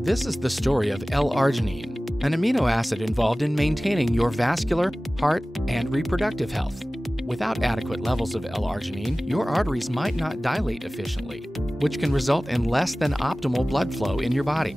This is the story of L-arginine, an amino acid involved in maintaining your vascular, heart, and reproductive health. Without adequate levels of L-arginine, your arteries might not dilate efficiently, which can result in less than optimal blood flow in your body.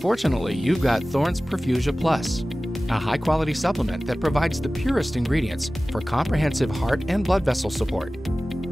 Fortunately, you've got Thorne's Perfusia Plus, a high-quality supplement that provides the purest ingredients for comprehensive heart and blood vessel support.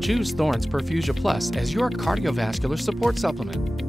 Choose Thorne's Perfusia Plus as your cardiovascular support supplement.